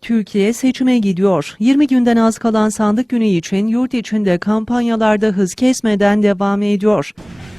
Türkiye seçime gidiyor. 20 günden az kalan sandık günü için yurt içinde kampanyalarda hız kesmeden devam ediyor.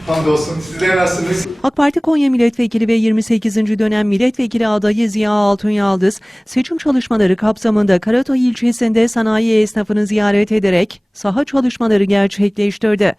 Hamdolsun. Sizler nasılsınız? AK Parti Konya Milletvekili ve 28. dönem Milletvekili adayı Ziya Altunyaldız, seçim çalışmaları kapsamında Karatoy ilçesinde sanayi esnafını ziyaret ederek saha çalışmaları gerçekleştirdi.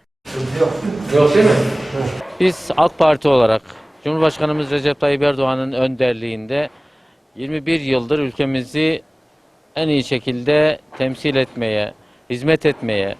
Biz AK Parti olarak Cumhurbaşkanımız Recep Tayyip Erdoğan'ın önderliğinde 21 yıldır ülkemizi en iyi şekilde temsil etmeye, hizmet etmeye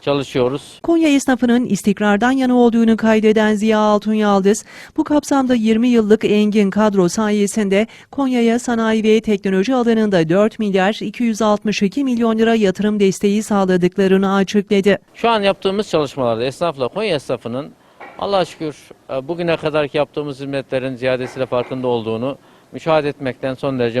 çalışıyoruz. Konya esnafının istikrardan yana olduğunu kaydeden Ziya Altunyaldız, bu kapsamda 20 yıllık engin kadro sayesinde Konya'ya sanayi ve teknoloji alanında 4 milyar 262 milyon lira yatırım desteği sağladıklarını açıkladı. Şu an yaptığımız çalışmalarda esnafla Konya esnafının Allah'a şükür e, bugüne kadarki yaptığımız hizmetlerin ziyadesiyle farkında olduğunu müşahede etmekten son derece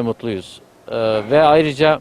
mutluyuz. E, Ve ayrıca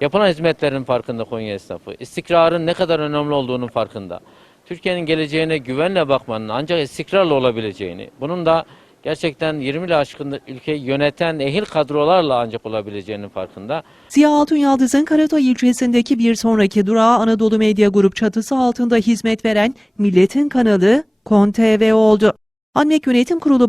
yapılan hizmetlerin farkında Konya esnafı. İstikrarın ne kadar önemli olduğunun farkında. Türkiye'nin geleceğine güvenle bakmanın ancak istikrarla olabileceğini, bunun da gerçekten 20 ile aşkın ülkeyi yöneten ehil kadrolarla ancak olabileceğinin farkında. Ziya Altunyaldız'ın Karatay ilçesindeki bir sonraki durağı Anadolu Medya Grup çatısı altında hizmet veren Milletin kanalı Kon TV oldu. Anmek Yönetim Kurulu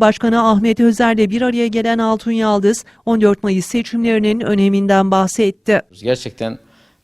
Başkanı Ahmet Özer'le bir araya gelen Altunyaldız, 14 Mayıs seçimlerinin öneminden bahsetti. Gerçekten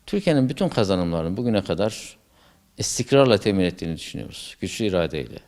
Türkiye'nin bütün kazanımlarını bugüne kadar istikrarla temin ettiğini düşünüyoruz. Güçlü iradeyle,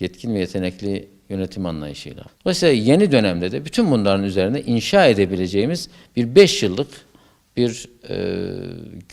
yetkin ve yetenekli yönetim anlayışıyla. Dolayısıyla yeni dönemde de bütün bunların üzerine inşa edebileceğimiz bir beş yıllık bir e,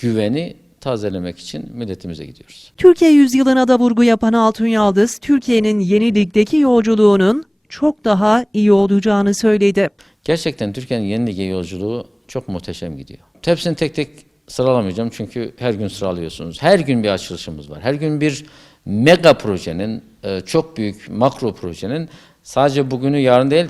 güveni tazelemek için milletimize gidiyoruz. Türkiye yüzyılına da vurgu yapan Altunyaldız, Türkiye'nin yeni ligdeki yolculuğunun çok daha iyi olacağını söyledi. Gerçekten Türkiye'nin yeni lige yolculuğu çok muhteşem gidiyor. Hepsini tek tek sıralamayacağım çünkü her gün sıralıyorsunuz. Her gün bir açılışımız var. Her gün bir mega projenin, e, çok büyük makro projenin sadece bugünü yarın değil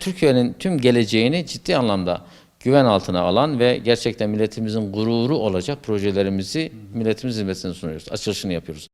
Türkiye'nin tüm geleceğini ciddi anlamda güven altına alan ve gerçekten milletimizin gururu olacak projelerimizi milletimizin hizmetine sunuyoruz. Açılışını yapıyoruz.